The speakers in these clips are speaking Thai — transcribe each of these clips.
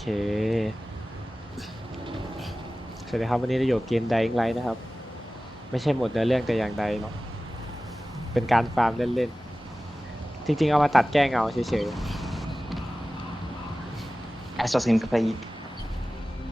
เค สวัสดีครับ วันนี้เราอยู่เกม Dying Light นะครับ ไม่ใช่หมดเนื้อเรื่องแต่อย่างใดเนาะ เป็นการฟาร์มเล่นๆ จริงๆ เอามาตัดแก้เงาเฉย Assassin's Creed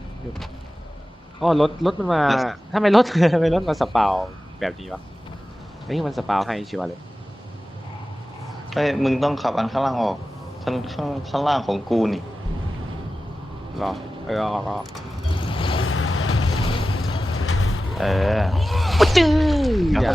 ๆอ๋อรถรถมันมา Yes ถ้าไม่รถ ทำไมรถมาสปาวแบบนี้วะไอ้ยมันสปาวให้ชัวร์เลย เฮ้ยมึงต้องขับอันข้างล่างออกข้างข้างข้างล่างของกูนี่ รอ เออออกออกเออปุ๊จื้ออย่า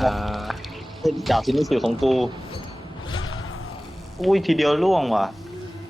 จากที่นี่สื่อของกู อุ้ยทีเดียวล่วงว่ะ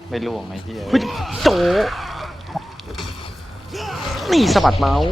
ไม่ล่วงไอ้ที่เฮ้ยโจนี่สะบัดเมาส์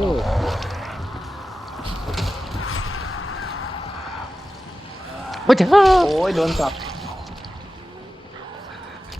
เฮ้ยเจ้าโอ้ยโดนจับ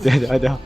เดี๋ยวเดี๋ยวเดี๋ยว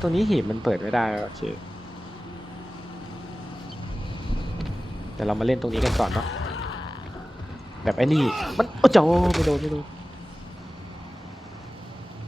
ตัวนี้หีบมันเปิดไม่ได้โอเคเดี๋ยวเรามาเล่นตรงนี้กันก่อนเนาะแบบไอ้นี่มันโอ้โจไม่โดนไม่โดน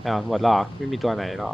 อ้าวหมดแล้วเหรอไม่มีตัวไหนหรอ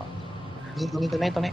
นี่ตรงนี้ตรงนี้ตรงนี้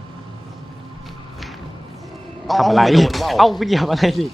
ทำอะไรม่โดนว่าวเอ้าคุณเหยียบอะไรนี่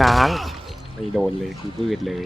ง้างไม่โดนเลยกูบืดเลย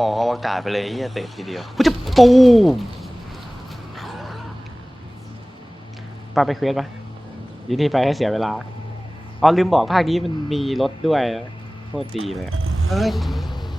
ออกอวกาศไปเลยไอ้เฮียเตะทีเดียวกูจะปูมไปไปเควสปะอยู่นี่ไปให้เสียเวลาอ๋อลืมบอกภาคนี้มันมีรถด้วยนะโคตรดีเลยอะเฮ้ย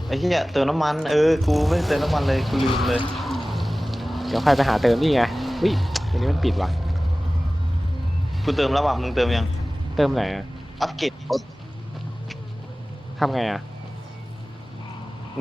ไอ้เฮียเติมน้ำมันเออกูไม่ได้เติมน้ำมันเลยกูลืมเลยเดี๋ยวใครไปหาเติมนี่ไงอุ้ยอันนี้มันปิดว่ะ กูเติมแล้วว่ะมึงเติมยังเติมไหนอะอัปเกรดรถทำไงอะ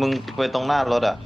มึงไปตรงหน้ารถอะ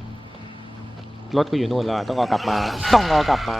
รถกูอยู่นู่นแล้วอะต้องเอากลับมา ต้องเอากลับมา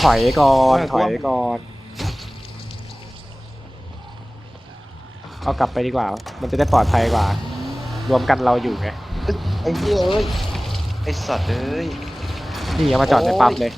ถอยก่อนไม่ถอยว่าก่อน เอากลับไปดีกว่า มันจะได้ปลอดภัยกว่า รวมกันเราอยู่ไง ไอ้เหี้ยเอ้ยไอ้สัตว์เอ้ยนี่เอามาจอดในปั๊มเลย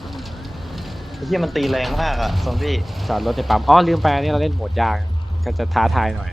ไอ้เหี้ยมันตีแรงมากอะซอมบี้จอดรถในปั๊ม อ๋อลืมไปอันนี้เราเล่นโหมดยาก ก็จะท้าทายหน่อย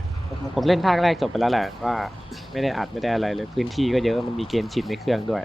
ผมเล่นภาคแรกจบไปแล้วแหละว่า ไม่ได้อัดไม่ได้อะไรเลยพื้นที่ก็เยอะมันมีเกณฑ์ชิดในเครื่องด้วย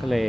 ก็เลย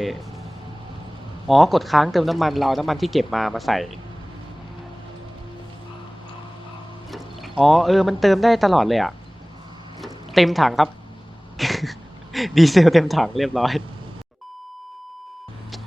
อ๋อกดค้างเติมน้ำมันเราเอาน้ำมันที่เก็บมามาใส่ อ๋อเออมันเติมได้ตลอดเลยอะเต็มถังครับ ดีเซลเต็มถังเรียบร้อย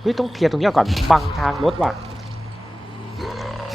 เฮ้ยต้องเคลียร์ตรงนี้ก่อนบังทางรถว่ะ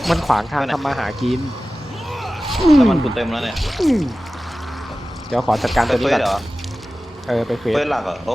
มันขวางทางทำมาหากิน น้ำมันกูเต็มแล้วเนี่ยอืมเดี๋ยวขอจัดการไปตัวเฟนี้ก่อนสเหรอเออไปเควสเฟสหลักเหรอโอ้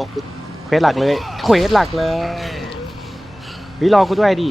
เควสหลักเลยเควสหลักเลยวิรอกูด้วยดิ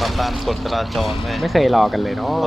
ทำตามกฎจราจรไหมไม่เคยรอกันเลยเนาะ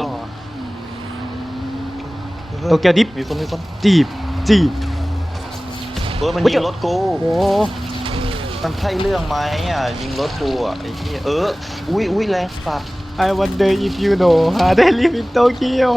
โตเกียวดิฟมีคนมีคนจีบจีบเออมันเฮ้ยยิงรถกูโอ้ มันใช่เรื่องไหมอะ ยิงรถกูอะไอ้เหี้ยเออ อุ้ยอุ้ยแรงสัตว์ I wonder if you know how they live in Tokyo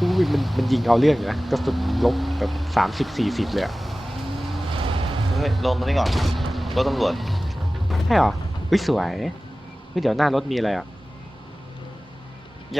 อุ้ยมันมันยิงเอาเรื่องอยู่นะก็สุดลบแบบสามสิบสี่สิบเลยอะเฮ้ยลงตรงนี้ก่อนรถตำรวจใช่เหรออุ้ยสวยเฮ้ยเดี๋ยวหน้ารถมีอะไรอะ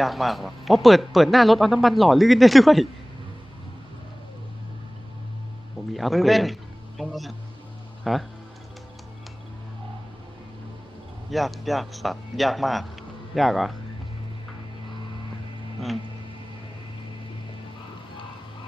ยากมากว่ะอ๋อเปิดเปิดหน้ารถเอาน้ำมันหล่อลื่นได้ด้วยผมมีอัพเฮ้ยเกรเว้ดนลงมา ฮะ ยากยากสัตว์ยากมาก ยากเหรอ อืม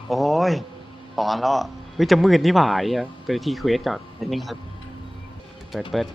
โอ้ยสองอันแล้วอะเฮ้ยจะมืดนี่หว่าไอะไปที่เควสก่อนนี่ครับเปิดเปิด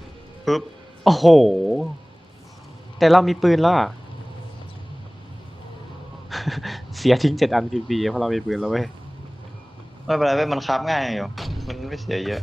ปึ๊บโอ้โห แต่เรามีปืนแล้วอะ เสียทิ้งเจ็ดอันฟรีๆเพราะเรามีปืนแล้วเว้ย ไม่เป็นไรเว้ยมันคราฟง่ายอยู่ มันไม่เสียเยอะ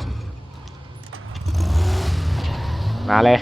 มาเลย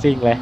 ซิ่งเลย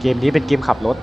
เกมนี้เป็นเกมขับรถ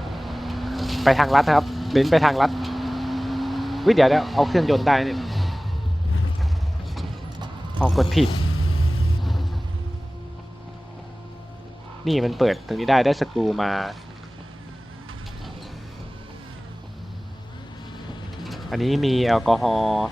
ไปทางลัดนะครับเน้นไปทางลัดวิเดี๋ยวเดี๋ยวเอาเครื่องยนต์ได้เนี่ยออกกดผิด นี่มันเปิดตรงนี้ได้ได้สกรูมา อันนี้มีแอลกอฮอล์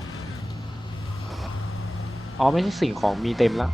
อ๋อไม่ใช่สิ่งของมีเต็มแล้ว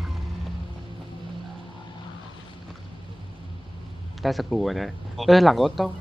ได้สกรูอะนะ เออหลังรถต้อง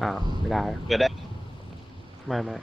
อ้าวไม่ได้เกิดได้ไม่ไม่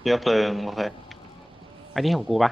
เชื้อเพลิงโอเคอันนี้ของกูปะ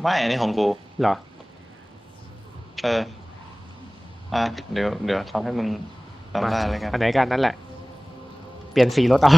ไม่อันนี้ของกู เหรอ เออ อะ เดี๋ยว เดี๋ยวทำให้มึงจำได้แล้วกันอันไหนกันนั่นแหละ เปลี่ยนสีรถเอา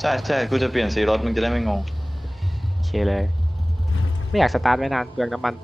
ใช่ใช่กูจะเปลี่ยนสีรถมึงจะได้ไม่งง โอเคเลย ไม่อยากสตาร์ทไว้นานเปลืองน้ำมัน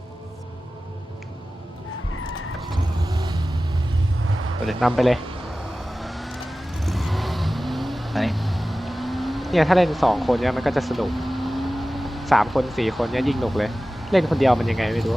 เอาดินำไปเลยอันนี้เนี่ยถ้าเล่นสองคนเนี่ยมันก็จะสนุกสามคนสี่คนเนี่ยยิ่งหนุกเลย เล่นคนเดียวมันยังไงไม่รู้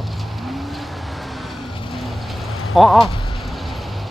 อ๋ออ๋อ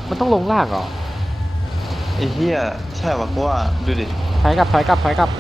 มันต้องลงล่างเหรอไอ้เหี้ยใช่ป่ะกูว่าดูดิถอยกลับถอยกลับถอยกลับ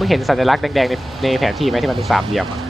มึงเห็นสัญลักษณ์แดงๆในในแผนที่ไหมที่มันเป็นสามเหลี่ยมอะ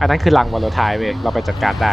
อันนั้นคือลังวอลโลไทายเว้ยเราไปจัดการได้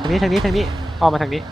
ทางนี้ทางนี้ทางนี้อ้อมมาทางนี้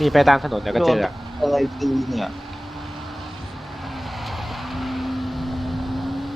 นี่ไปตามถนนเดี๋ยวก็เจออะอะไรตีเนี่ย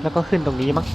แล้วก็ขึ้นตรงนี้มั้ง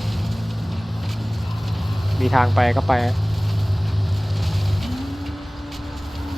มีทางไปก็ไป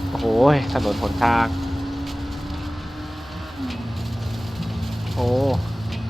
โอ้โหถนนหนทาง โอ้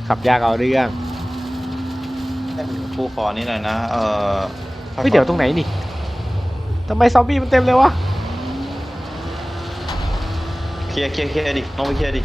ขับยากเอาเรื่องกูขอนี้หน่อยนะ เออเฮ้ยเดี๋ยวตรงไหนนี่ทำไมซอมบี้มันเต็มเลยวะ เคลียร์เคลียร์เคลียร์ดิลงไปเคลียร์ดิ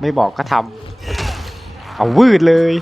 ไม่บอกก็ทำ เอาวืดเลย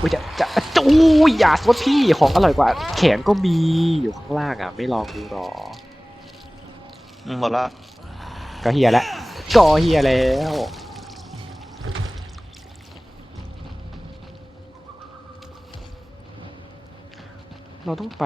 อุ้ยจะจะจะอุ้ยอย่าสวดพี่ของอร่อยกว่า แขนก็มีอยู่ข้างล่างอะ ไม่ลองดูหรออืมหมดละก็เฮียแล้วก็เฮียแล้วเราต้องไป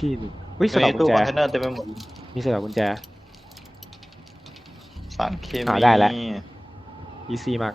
ที่หนึงเฮ้ยสมีลับกุตู้ญแจคอนเทนเนอร์เต็มไปหมดมีสลับกุญแจสารเคมีอ่าได้แล้ว อีซี่มาก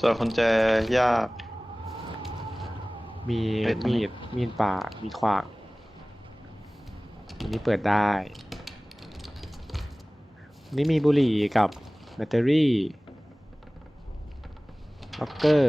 ส่วนคนแจยาก มีเฮ้ยตรงนี้ มีด มีดป่ามีขวานอันนี้เปิดได้อันนี้มีบุหรี่กับแบตเตอรี่ล็อกเกอร์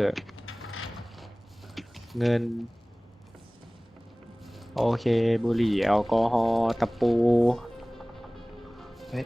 เงิน โอเค บุหรี่ แอลกอฮอล์ ตะปู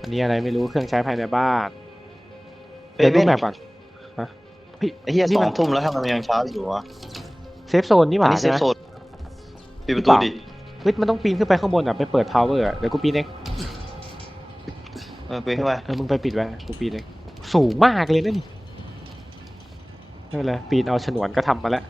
อันนี้อะไรไม่รู้ เครื่องใช้ภายในบ้าน เฮ้ยเดี๋ยวดูแมปก่อนฮะเฮ้ยไอ้เหี้ยนี่สอมังทุ่มแล้วทำไมมันยังเช้าอยู่วะเซฟโซนนี่หอันว่านี้เซใช่ฟไหม โซนปิดประตูดิเฮ้ยมันต้องปีนขึ้นไปข้างบนอะไปเปิด power อะเดี๋ยวกูปีนเองเออไปขึ้นไปเออมึงไปปิดไว้กูปีนเองสูงมากเลยนะนี่ไม่เป็นไรปีนเอาฉนวนก็ทำมาแล้ว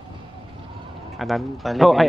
อันนั้นไปรีบโอ้ไป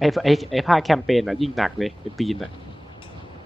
ไอไอไอไอภาคแคมเปญอะยิ่งหนักเลยไปปีนอะ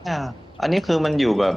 อ่าอันนี้คือมันอยู่แบบ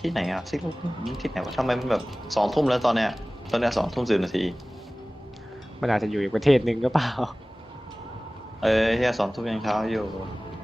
ที่ไหนอะซิที่ไหนวะทำไมมันแบบสองทุ่มแล้วตอนเนี้ย ตอนเนี้ยสองทุ่มสิบนาที มันอาจจะอยู่อีกประเทศหนึ่งก็เปล่า เออเฮียสองทุ่มยังเช้าอยู่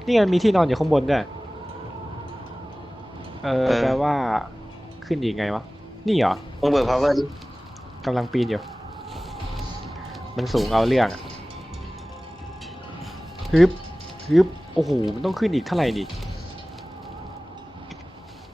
นี่ไงมีที่นอนอยู่ข้างบนด้วยเออเออ แปลว่าขึ้นอีกไงวะ นี่เหรอมึงเบิกพาวเวอร์ดิกำลังปีนอยู่ มันสูงเอาเรื่องอะฮึบฮึบโอ้โหมันต้องขึ้นอีกเท่าไหร่นี่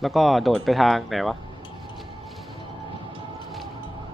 แล้วก็โดดไปทางไหนวะ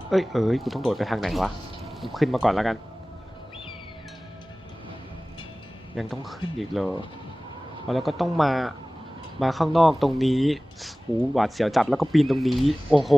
เอ้ยเอ้ยกูต้องโดดไปทางไหนวะขึ้นมาก่อนแล้วกัน ยังต้องขึ้นอีกเลยแล้วก็ต้องมา มาข้างนอกตรงนี้หูหวาดเสียวจัดแล้วก็ปีนตรงนี้ โอ้โห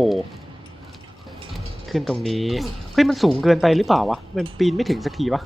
ขึ้นตรงนี้ เฮ้ยมันสูงเกินไปหรือเปล่าวะ มันปีนไม่ถึงสักทีวะ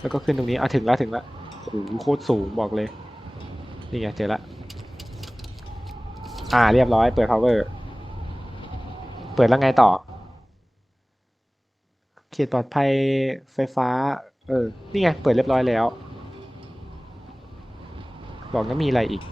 แล้วก็ขึ้นตรงนี้อะถึงแล้วถึงแล้วโอ้โหโคตรสูงบอกเลย นี่ไงเจอละ อ่า เรียบร้อยเปิด power เปิดแล้วไงต่อ เขตปลอดภัยไฟฟ้า เออ นี่ไง เปิดเรียบร้อยแล้ว บอกว่ามีอะไรอีก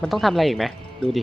มันต้องทำอะไรอีกไหม ดูดิ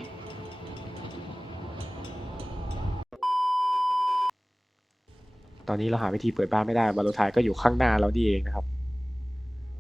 ตอนนี้เราหาวิธีเปิดบ้านไม่ได้ บาโลทายก็อยู่ข้างหน้าเรานี่เองนะครับ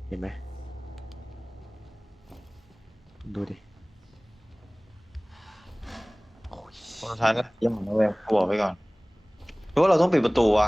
เห็นไหม ดูดิ โอ้ยสุดท้ายแล้วยังเหมือนเดิมกูบอกไว้ก่อนหรือว่าเราต้องปิดประตูวะ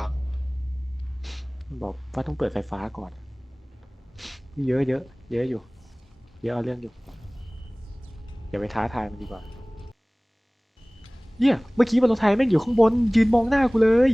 มันบอกว่าต้องเปิดไฟฟ้าก่อน เยอะเยอะเยอะอยู่ เยอะเอาเรื่องอยู่อย่าไปท้าทายมันดีกว่าเนี่ยเมื่อกี้บอลรถไทยแม่งอยู่ข้างบน ยืนมองหน้ากูเลย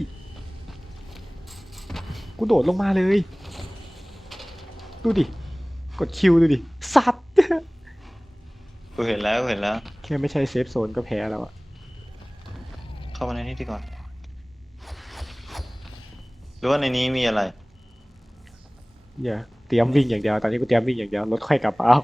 กูโดดลงมาเลย ดูดิ กดคิวดูดิ สัตว์กูเห็นแล้วกูเห็นแล้ว แค่ไม่ใช่เซฟโซนก็แพ้แล้วอะ เข้ามาในนี้ดีกว่าหรือว่าในนี้มีอะไร อย่าเตรียมวิ่งอย่างเดียว ตอนนี้กูเตรียมวิ่งอย่างเดียว รถค่อยกลับมาเอา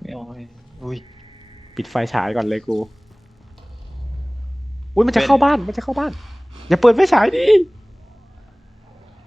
ไม่เอาไม่อุ้ย ปิดไฟฉายก่อนเลยกู อุ้ยมันจะเป็น เข้าบ้าน มันจะเข้าบ้าน อย่าเปิดไฟฉายดิ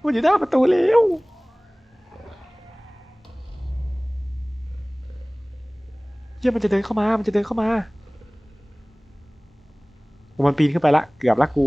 มันอยู่หน้าประตูแล้วเฮียมันจะเดินเข้ามา มันจะเดินเข้ามาโอ้ มันปีนขึ้นไปละเกือบละกู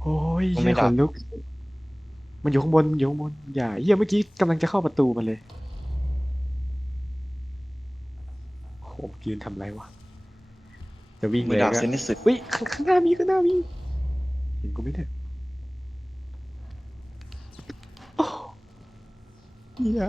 โอ้ยเฮียขนลุก มันอยู่ข้างบนมันอยู่ข้างบนอย่าเฮียเมื่อกี้กำลังจะเข้าประตูมันเลยโอ้โหยืนทำอะไรวะจะวิ่งมืเลอยดาบก็เซนิสึเฮ้ยข้างข้างหน้ามีข้างหน้ามีเห็นกูไหมเนี่ยโอ้เฮีย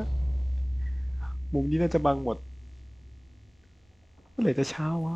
มุมนี้น่าจะบังหมดเมื่อไหร่จะเช้าวะ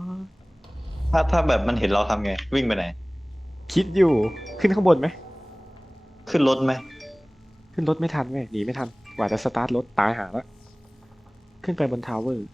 ถ้าถ้าแบบมันเห็นเราทำไง วิ่งไปไหน คิดอยู่ขึ้นข้างบนไหม ขึ้นรถไหมขึ้นรถไม่ทันไหมหนีไม่ทัน กว่าจะสตาร์ทรถตายหาแล้ว ขึ้นไปบนทาวเวอร์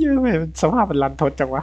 เยอะไหมมันสภาพมันรันทดจังวะ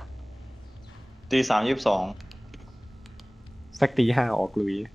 ตีสามยี่สิบสอง สักตีห้าออกลุย เ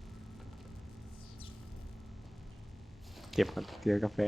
ก็บก่อนเจอกาแฟ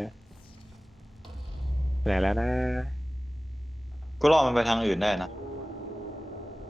ไปไหนแล้วนะกูรอมันไปทางอื่นได้นะ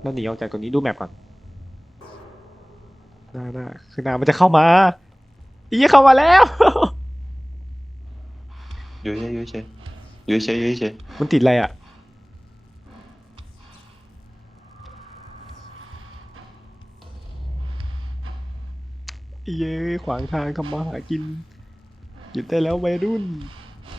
เราหนีออกจากตรงนี้ดูแมปก่อนหน้าหน้าคือหน้ามันจะเข้ามาอีเข้ามาแล้ว อยู่เฉยอยู่เฉยอยู่เฉยอยู่เฉยมันติดอะไรอะเย้ขวางทางทำมาหากิน หยุดได้แล้ววัยรุ่น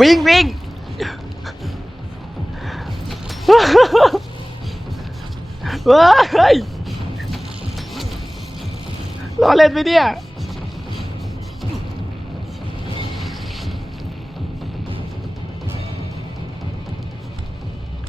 วิ่งวิ่งเฮ้ยรอเล่นไหมเนี่ย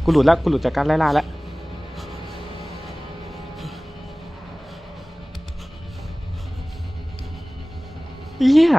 กูหลุดแล้วกูหลุดจากการไล่ล่าแล้ว เฮีย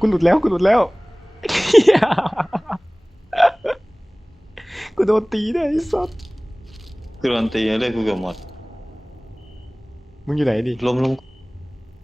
กูหลุดแล้วกูหลุดแล้วเฮียกูโดนตีได้ไอ้สัสคือโดนตีเรื่อยกูเกือบหมดมึงอยู่ไหนดิลมลม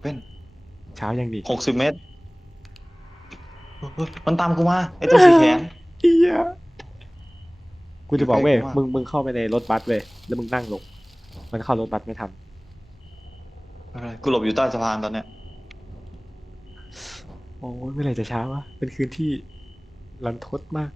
เป็นเช้ายังดิหกสิบเมตรเฮ้ยมันตามกูมาไอ้ตัวสีแขนเฮียกูจะบอกเว้ยใกล้กูมากมึงมึงเข้าไปในรถบัสเว้ยแล้วมึงนั่งลง มันเข้ารถบัสไม่ทัน อะไรกูหลบอยู่ใต้สะพานตอนเนี้ยโอ้ยเมื่อไหร่จะเช้าวะ เป็นคืนที่รันทดมาก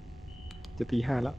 จะตีห้าแล้ว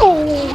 โอ้ย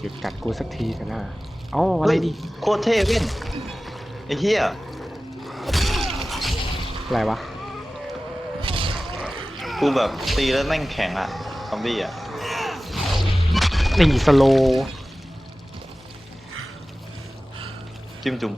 หยุดกัดกูสักทีกันนะเอ้าอะไรนี่ โคตรเท่เว้นไอ้เหี้ย อะไรวะ กูแบบตีแล้วแม่งแข็งอะซอมบี้อะนี่สโลว์จิ้มจุ่ม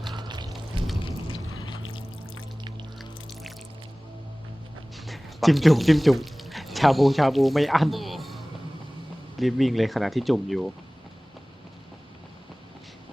จิ้มจุ่มจิ้มจุ่มชาบูชาบูไม่อั้นรีบวิ่งเลยขณะที่จุ่มอยู่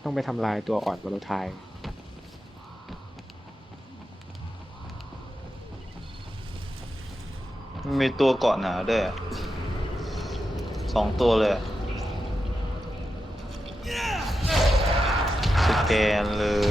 ต้องไปทำลายตัวอ่อนบนรถไทย มันมีตัวเกาะหนาด้วยอะสองตัวเลยอะสแกนเลย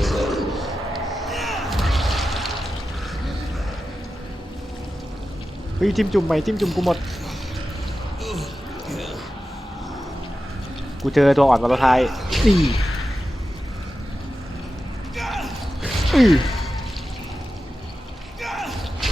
เฮ้ยจิ้มจุ่มไปจิ้มจุ่มกูหมด กูเจอตัวอ่อนบนรถไทยนี่อือ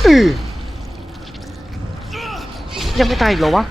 อือ ยังไม่ตายอีกเหรอวะ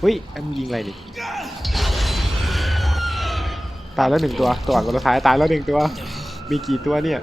เฮ้ยไอ้มึงยิงอะไรนี่ตายแล้วหนึ่งตัวตัวอ่อนตัวท้ายตายแล้วหนึ่งตัว มีกี่ตัวเนี่ย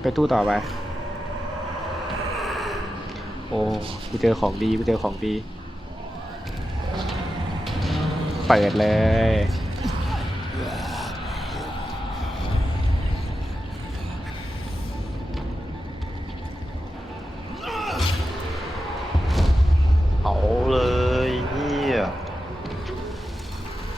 ไปตู้ต่อไป โอ้กูเจอของดีกูเจอของดี เปิดเลย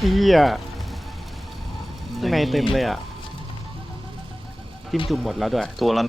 เฮียข้างในเต็มเลยอะจิ้มจุ่มหมดแล้วด้วย ตัวละ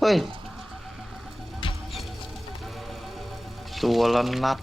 เฮ้ย ตัวละนัด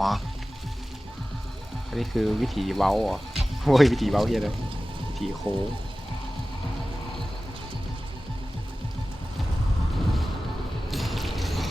มาอันนี้คือวิถีเว้าเหรอโอ้ยวิถีเว้าเฮียเลย วิถีโค้ง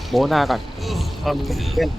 โบะหน้าก่อนเอาเว้น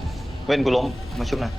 เว้นกูล้มมาชุบหน่อย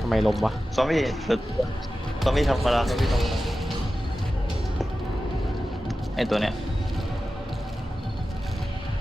ทำไมลมวะซอมบี้เดี๋ยวซอมบี้ธรรมดาซอมบี้ธรรมดาไอตัวเนี้ย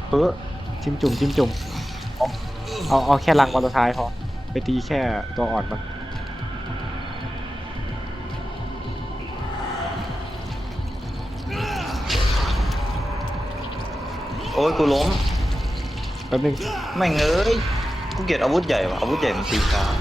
เฮ้อจิ้มจุ่มจิ้มจุ่มเอาเอาแค่รังวันสุดท้ายพอไปตีแค่ตัวอ่อนมัน โอ้ยกูล้มแป๊บนึงแม่งเอ้ยกูเกลียดอาวุธใหญ่ว่ะอาวุธใหญ่มันตีกลาง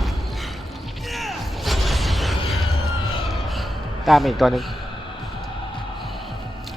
ตามมาอีกตัวหนึ่ง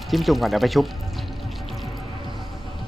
จิ้มจุ่มก่อนเดี๋ยวไปชุบ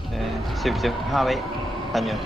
เออสิบสิบห้าไว้ทันอยู่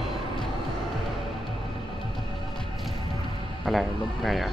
อะไรล้มไงอะ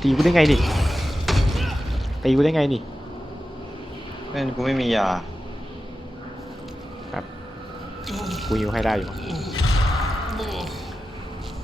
ตีกูได้ไงนี่ตีกูได้ไงนี่ แม่งกูไม่มียา ครับกูยิวให้ได้อยู่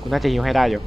กูน่าจะยิวให้ได้อยู่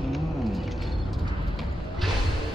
อืม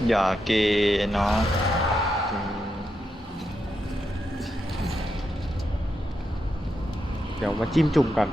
อย่าเกย์เนาะเดี๋ยวมาจิ้มจุ่มก่อน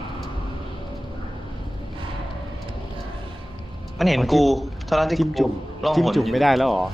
มันเห็นกูเท่านั้นที่จิ้มจุ่ม ล่องจิ้มหนจุ่มอยู่ ไม่ได้แล้วเหรอ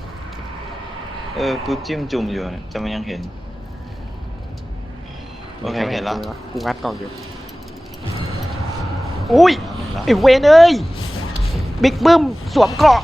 เออ กูจิ้มจุ่มอยู่เนี่ยแต่มันยังเห็น โอเคเห็นละ กูงัดกล่องอยู่ อุ้ยเห็นละไอ้เวนเอ้ย บิ๊กบึ้ม สวมเกราะ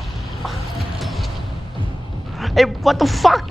ไอ้ what the fuck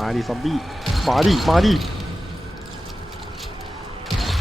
มาดิซอมบี้ มาดิ มาดิ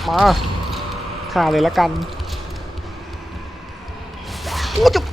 มาฆ่าเลยละกันโอ้จุบ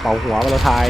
เป่าหัวมาแล้วทาย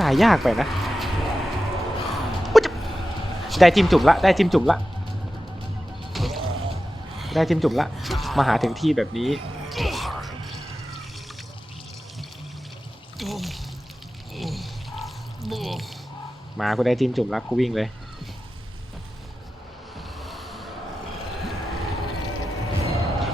ตายยากไปนะได้จิ้มจุ่มละได้จิ้มจุ่มละ ได้จิ้มจุ่มละ มาหาถึงที่แบบนี้ มากูได้จิ้มจุ่มละกูวิ่งเลย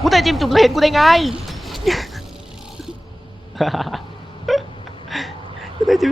กูได้จิ้มจุ่มแล้วเห็นกูได้ไง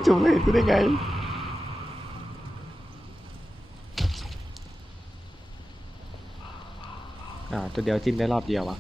กูได้จิ้มจุ่มแล้วเห็นกูได้ไงอ่าวตัวเดียวจิ้มได้รอบเดียววะ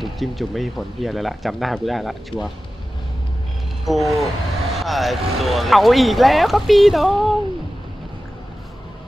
ถูกจิ้มจุ่มไม่มีผลเพี้ยอะไรละจำหน้ากูได้ละชัวร์กูฆ่าไอ้ตัวเลยเอาอีกแล้วครับพี่น้อง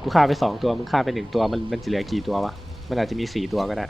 กูฆ่าไปสองตัวมึงฆ่าไปหนึ่งตัวมันมันจะเหลือกี่ตัววะมันอาจจะมีสี่ตัวก็ได้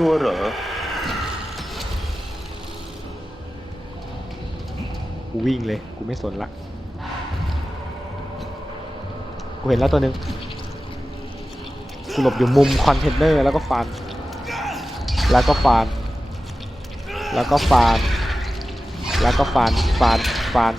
ชัวเหรอ กูวิ่งเลย กูไม่สนละ กูเห็นแล้วตัวหนึ่งกูหลบอยู่มุมคอนเทนเนอร์แล้วก็ฟัน แล้วก็ฟัน แล้วก็ฟัน แล้วก็ฟัน ฟัน ฟัน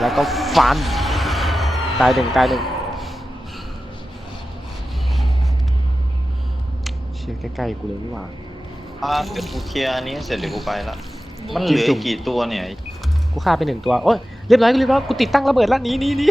แล้วก็ฟัน ตายหนึ่งตายหนึ่งเชี่ ยใกล้ๆกูเลยนี่หว่า อ่าเดี๋ยวกูเคลียร์อันนี้ให้เสร็จเดี๋ยวกูไปละ มันเหลืออีกกี่ตัวเนี่ย กูฆ่าไปหนึ่งตัว โอ้ยเรียบร้อยเรียบร้อยกูติดตั้งระเบิดแล้วหนีหนีหนี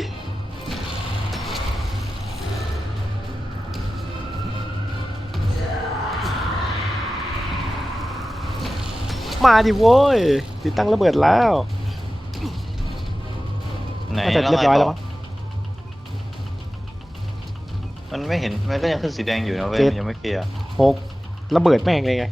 มาดิโว้ย ติดตั้งระเบิดแล้วไหนน่าจะเรียบร้อยแล้วมั้งมันไม่เห็น มันก็ยังขึ้นสีแดงอยู่นะเว้ยมันยังไม่เคลียร์ หกระเบิดแม่งเลยไง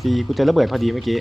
สี่กูเจอระเบิดพอดีเมื่อกี้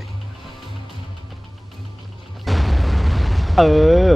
เออ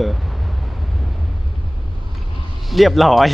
เรียบร้อย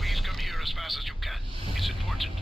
Please come here as fast as you can. It's important.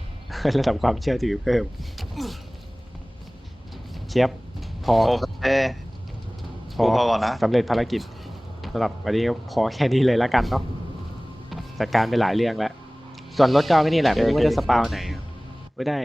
ระดับความเชื่อถือเพิ่มเชียบพอโอเคกูพอก่อนนะสำเร็จภารกิจสำหรับวันนี้ก็พอแค่นี้เลยละกันเนาะจัดการไปหลายเรื่องแล้ว ส่วนรถก็ไม่นี่แหละไม่รู้ว่าจะสปาวไหนอะ ไม่ได้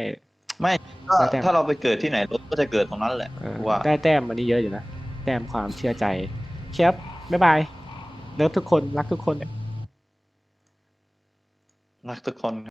ไม่ถ้าได้แต้ม ถ้าเราไปเกิดที่ไหนรถก็จะเกิดตรงนั้นแหละเออกูว่า ได้แต้มวันนี้เยอะอยู่นะ แต้มความเชื่อใจเชียบบ๊ายบายเลิฟทุกคนรักทุกคน รักทุกคน